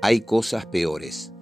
Hay cosas peores.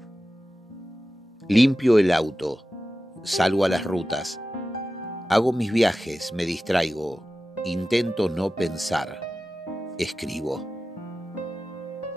Limpio el auto, salgo a las rutas, hago mis viajes, me distraigo, intento no pensar, escribo.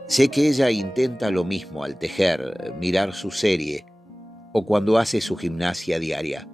Sé que ella intenta lo mismo al tejer, mirar su serie o cuando hace su gimnasia diaria.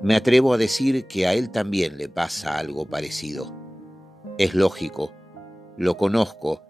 Me atrevo a decir que a él también le pasa algo parecido. Es lógico, lo conozco,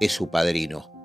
es su padrino.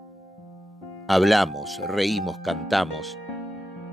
Hablamos, reímos, cantamos,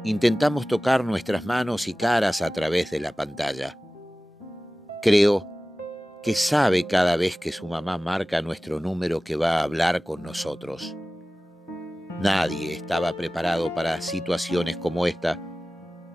intentamos tocar nuestras manos y caras a través de la pantalla. Creo que sabe cada vez que su mamá marca nuestro número que va a hablar con nosotros. Nadie estaba preparado para situaciones como esta.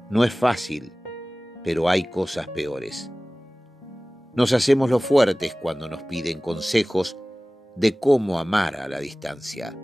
No es fácil, pero hay cosas peores. Nos hacemos los fuertes cuando nos piden consejos de cómo amar a la distancia.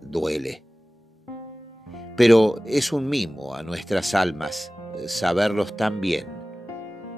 Duele. Pero es un mimo a nuestras almas saberlos tan bien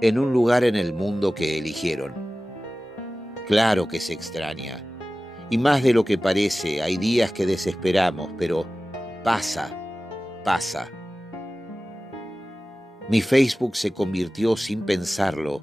en un lugar en el mundo que eligieron. Claro que se extraña y más de lo que parece, hay días que desesperamos, pero pasa, pasa. Mi Facebook se convirtió sin pensarlo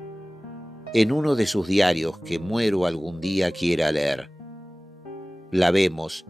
en uno de sus diarios que muero algún día quiera leer. La vemos,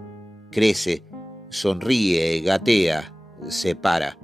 crece, sonríe, gatea, se para.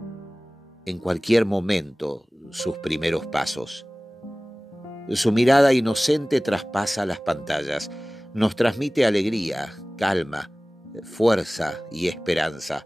En cualquier momento, sus primeros pasos. Su mirada inocente traspasa las pantallas nos transmite alegría, calma, fuerza y esperanza.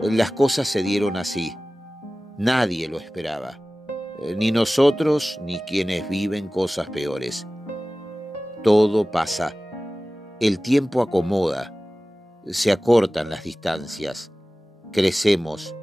Las cosas se dieron así. Nadie lo esperaba. Ni nosotros ni quienes viven cosas peores. Todo pasa. El tiempo acomoda. Se acortan las distancias. Crecemos,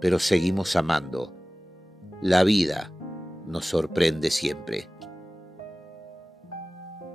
pero seguimos amando. La vida nos sorprende siempre.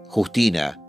Justina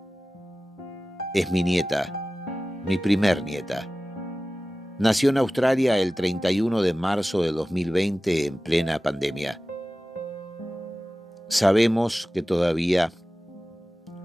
es mi nieta, mi primer nieta. Nació en Australia el 31 de marzo de 2020 en plena pandemia. Sabemos que todavía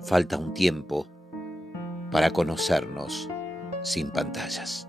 falta un tiempo para conocernos sin pantallas.